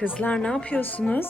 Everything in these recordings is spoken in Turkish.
Kızlar ne yapıyorsunuz?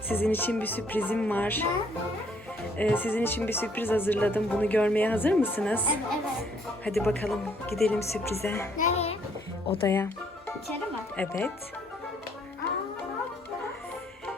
Sizin için bir sürprizim var. Ee, sizin için bir sürpriz hazırladım. Bunu görmeye hazır mısınız? Evet, evet. Hadi bakalım gidelim sürprize. Nereye? Odaya. İçeri mi? Evet.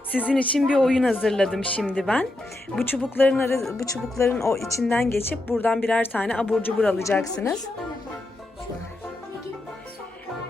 Sizin için bir oyun hazırladım şimdi ben. Bu çubukların bu çubukların o içinden geçip buradan birer tane abur cubur alacaksınız.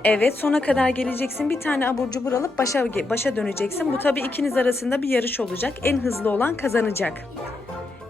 Evet, sona kadar geleceksin. Bir tane abur cubur alıp başa başa döneceksin. Bu tabii ikiniz arasında bir yarış olacak. En hızlı olan kazanacak.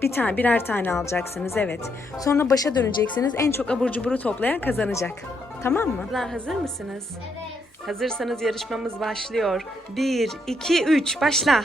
Bir tane, birer tane alacaksınız. Evet. Sonra başa döneceksiniz. En çok abur cuburu toplayan kazanacak. Tamam mı? Hazır mısınız? Evet. Hazırsanız yarışmamız başlıyor. 1, 2, 3 başla.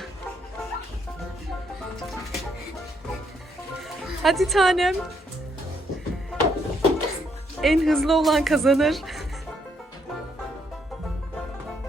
Hadi tanem. En hızlı olan kazanır.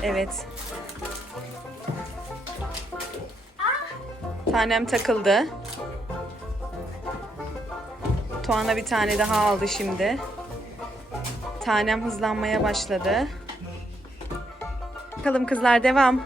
Evet. Tanem takıldı. Tuana bir tane daha aldı şimdi. Tanem hızlanmaya başladı. Bakalım kızlar devam.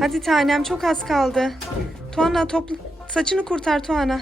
Hadi tanem çok az kaldı. Tuana topla saçını kurtar Tuana.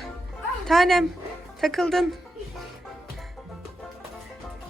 Tanem takıldın.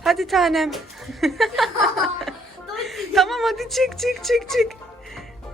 Hadi tanem. tamam hadi çık çık çık çık.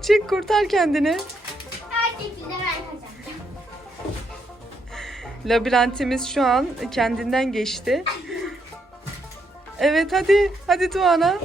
Çık kurtar kendini. Herkese ben kazanacağım. Labirentimiz şu an kendinden geçti. Evet hadi. Hadi Tuana.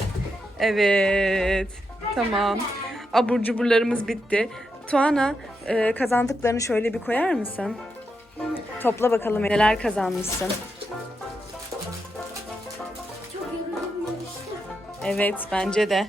Evet. Tamam. Abur cuburlarımız bitti. Tuana e, kazandıklarını şöyle bir koyar mısın? Topla bakalım neler kazanmışsın. Evet bence de.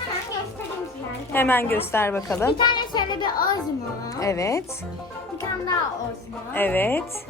Hemen göstereyim size. Hemen göster bakalım. Bir tane şöyle bir ozmo. Evet. Bir tane daha ozmo. Evet.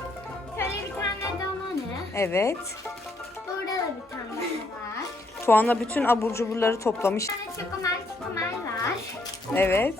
Şöyle bir tane domone. Evet. Burada da bir tane daha var. Tuana bütün abur cuburları toplamış. Bir tane çokomel çokomel var. Evet.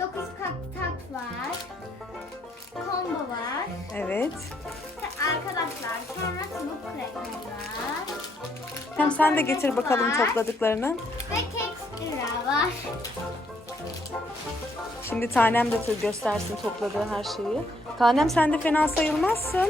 Dokuz tat var. Combo var. Evet. Arkadaşlar sonra tavuk kraker var. Hem sen de getir bakalım topladıklarını. Ve kek lira var. Şimdi tanem de göstersin topladığı her şeyi. Tanem sen de fena sayılmazsın.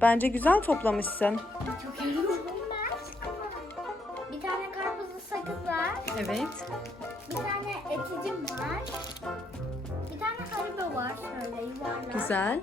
Bence güzel toplamışsın. Çok ben. Bir tane karpuzlu sakız var. Evet. Bir tane eticim var. Bir tane haribo var şöyle yuvarlak. Güzel.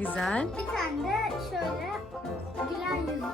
Güzel. Bir tane de şöyle gülen yüzlü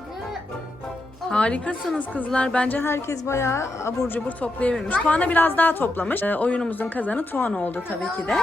Harikasınız kızlar. Bence herkes bayağı abur cubur toplayabilmiş. Tuana biraz daha toplamış. Ee, oyunumuzun kazanı Tuana oldu tabii ki de.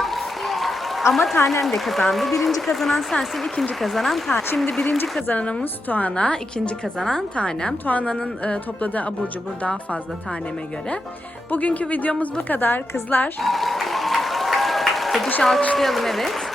Ama Tanem de kazandı. Birinci kazanan sensin, ikinci kazanan Tanem. Şimdi birinci kazananımız Tuana, ikinci kazanan Tanem. Tuana'nın e, topladığı abur cubur daha fazla Tanem'e göre. Bugünkü videomuz bu kadar. Kızlar. Öpüş alkışlayalım evet.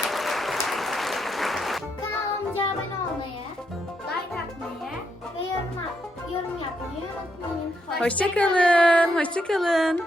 Hoşçakalın. Hoşçakalın.